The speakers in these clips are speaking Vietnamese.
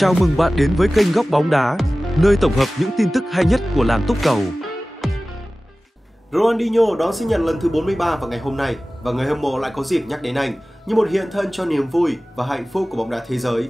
Chào mừng bạn đến với kênh Góc Bóng Đá, nơi tổng hợp những tin tức hay nhất của làng túc cầu. Ronaldinho đón sinh nhật lần thứ 43 vào ngày hôm nay và người hâm mộ lại có dịp nhắc đến anh như một hiện thân cho niềm vui và hạnh phúc của bóng đá thế giới.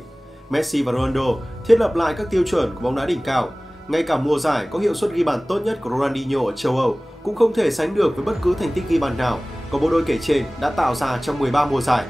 Messi và Ronaldo thiết lập lại các tiêu chuẩn của bóng đá đỉnh cao. Ngay cả mùa giải có hiệu suất ghi bàn tốt nhất của Ronaldinho ở châu Âu cũng không thể sánh được với bất cứ thành tích ghi bàn nào có bộ đôi kể trên đã tạo ra trong 13 mùa giải.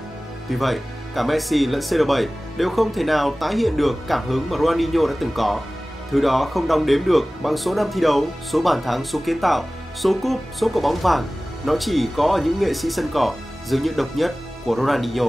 Tuy vậy, cả Messi lẫn CR7 đều không thể nào tái hiện được cảm hứng mà Ronaldinho đã từng có. Thứ đó không đong đếm được bằng số năm thi đấu, số bàn thắng, số kiến tạo, số cúp, số quả bóng vàng. Nó chỉ có ở những nghệ sĩ sân cỏ dường như độc nhất của Ronaldinho.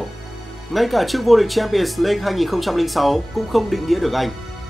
Ngay cả chiếc vô địch Champions League 2006 cũng không định nghĩa được anh.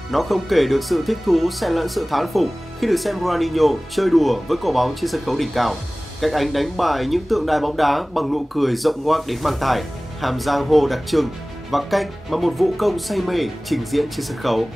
Nó không kể được sự thích thú xen lẫn sự thán phục khi được xem Ronaldinho chơi đùa với quả bóng trên sân khấu đỉnh cao. Cách anh đánh bại những tượng đài bóng đá bằng nụ cười rộng ngoác đến mang tài, hàm giang hồ đặc trưng và cách mà một vũ công say mê trình diễn trên sân khấu.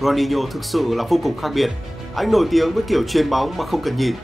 Ronaldinho thực sự là vô cùng khác biệt. Anh nổi tiếng với kiểu chuyền bóng mà không cần nhìn.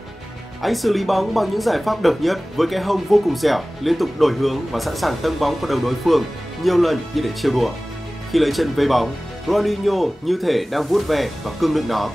Anh xử lý bóng bằng những giải pháp độc nhất với cái hông vô cùng dẻo, liên tục đổi hướng và sẵn sàng tâng bóng vào đầu đối phương nhiều lần như để trêu đùa. Khi lấy chân vây bóng, Ronaldinho như thể đang vuốt ve và cưng nựng nó.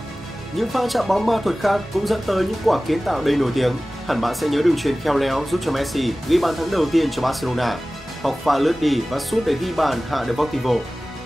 Những pha chạm bóng ma thuật khác cũng dẫn tới những quả kiến tạo đầy nổi tiếng. Hẳn bạn sẽ nhớ đường truyền khéo léo giúp cho Messi ghi bàn thắng đầu tiên cho Barcelona hoặc pha lướt đi và sút để ghi bàn hạ Deportivo,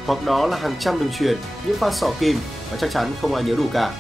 hoặc đó là hàng trăm đường truyền, những pha sỏ kim và chắc chắn không ai nhớ đủ cả.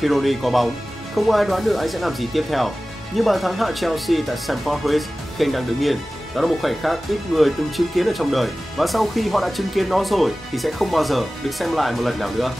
Khi Rooney có bóng, không ai đoán được anh sẽ làm gì tiếp theo. nhưng bàn thắng hạ Chelsea tại Stamford Bridge khi anh đang đứng yên, đó là một khoảnh khắc ít người từng chứng kiến ở trong đời và sau khi họ đã chứng kiến nó rồi thì sẽ không bao giờ được xem lại một lần nào nữa.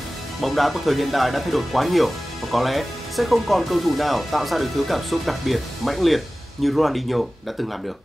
Bóng đá của thời hiện đại đã thay đổi quá nhiều và có lẽ sẽ không còn cầu thủ nào tạo ra được thứ cảm xúc đặc biệt, mãnh liệt như Ronaldinho đã từng làm được.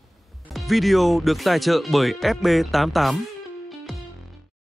Video được tài trợ bởi FB88